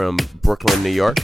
from Brooklyn, New York.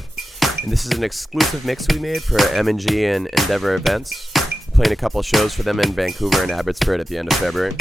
And this is an exclusive mix we made for M&G and Endeavor events. playing a couple shows for them in Vancouver and Abbotsford at the end of February.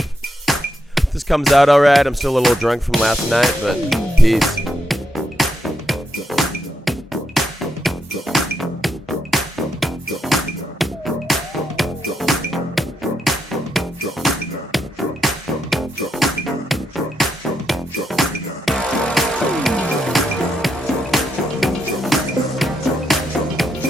This comes out alright. I'm still a little drunk from last night, but peace.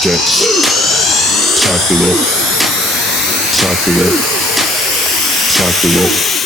Stretch. Chocolate. Chocolate. Chocolate.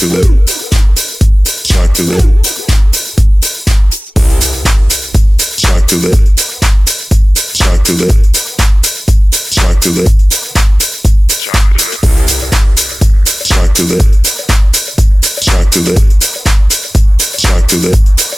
chocolate, chocolate, chocolate.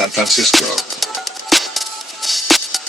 San Francisco.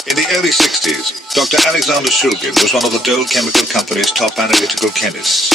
In the early 60s, Dr. Alexander Shulgin was one of the Dow Chemical Company's top analytical chemists.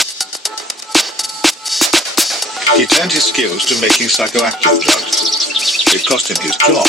He turned his skills to making psychoactive drugs. It cost him his job,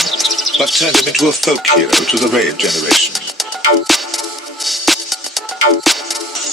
but turned him into a folk hero to the rave generation.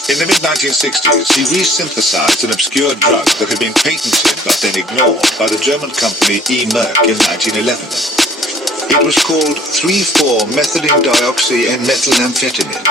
In the mid-1960s, he resynthesized an obscure drug that had been patented but then ignored by the German company E. Merck in 1911. It was called 3,4-methylene dioxy-N-methylamphetamine,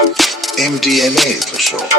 MDMA for short.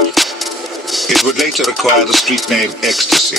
It would later acquire the street name ecstasy.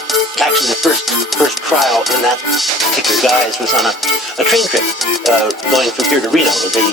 Actually, the first first trial in that particular guise was on a, a train trip uh, going from here to Reno. It was a,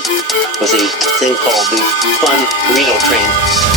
was a thing called the Fun Reno Train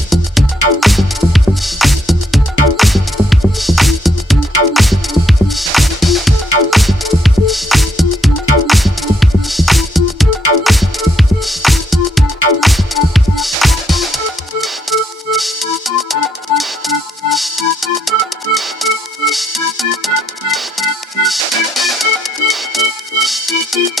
Thank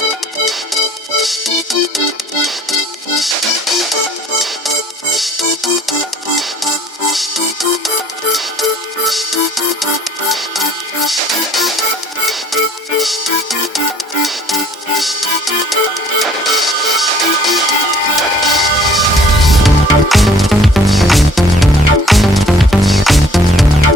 you.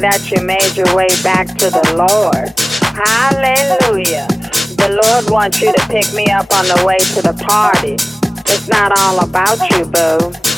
that you made your way back to the Lord. Hallelujah. The Lord wants you to pick me up on the way to the party. It's not all about you, boo.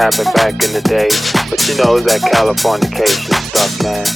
Happened back in the day. But you know, it was that Californication stuff, man.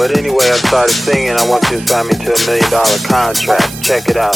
But anyway, I started singing. I want you to sign me to a million dollar contract. Check it out.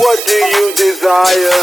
What do you desire?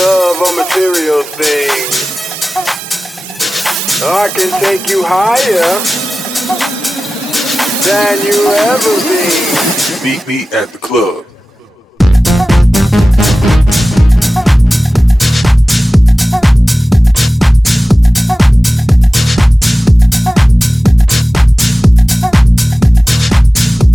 Love or material things? I can take you higher than you ever been. Meet me at the club.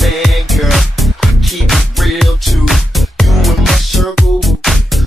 man, girl. Keep it real too. You in my circle,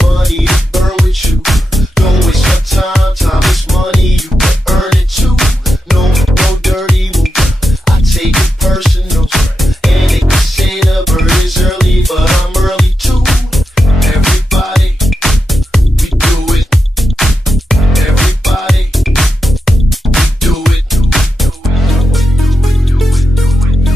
money burn with you. Don't waste your time. time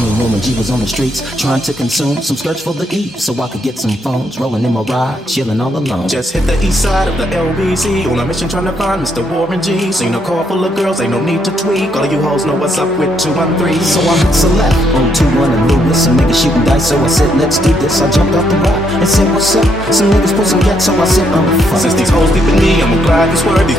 moon. G was on the streets trying to consume some skirts for the E, so I could get some phones. Rolling in my ride, chilling all alone. Just hit the east side of the LBC on a mission trying to find Mr. Warren G. Seen a car full of girls, ain't no need to tweak. All of you hoes know what's up with 213. So I hit select on 2-1 and Lewis. Some niggas shooting dice, so I said, let's do this. I jumped off the rock and said, what's up? Some niggas put some gas, so I said, I'm fine. Since these hoes deep me, I'm glad this word. These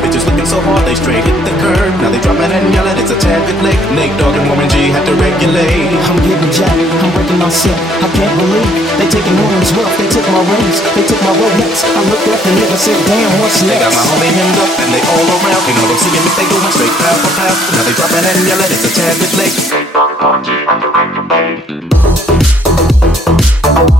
bitches looking so hard, they straight hit the curb. Now they dropping and yelling, it's a tad bit late. Nate Dogg and Warren G had to regulate. I'm getting jacked, I'm breaking myself. I can't believe they taking women's wealth. They took my rings, they took my Rolex. I looked up and nigga said, damn, what's They next? got my homie hemmed up and they all around. You know them seeing if they going straight pound for pound. Now they dropping and yelling, it's a tad bit late.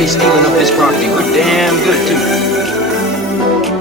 Any stealing of this property. We're damn good too.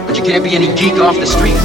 But you can't be any geek off the street.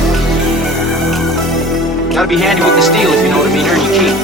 Gotta be handy with the steel, if you know what I mean. Earn your keep.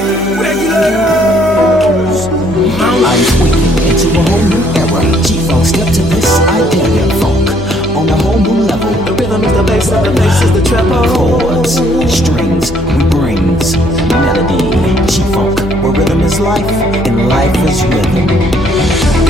I'm waking into a whole new era. G-Funk, step to this, I dare ya. Funk on a whole new level. The rhythm is the bass and the bass is the treble. Chords, strings, we brings melody. G-Funk, where rhythm is life and life is rhythm.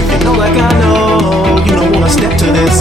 If you know like I know, you don't wanna step to this.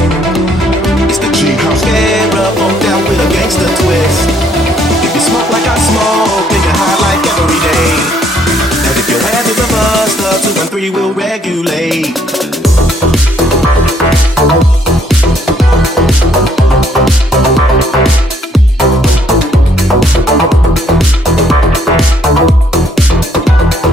It's the G House era, funked out with a gangster twist. If you smoke like I smoke, then you high like every day. And if your head is a buster, two and three will regulate.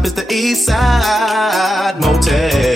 Stop is the East Side Motel.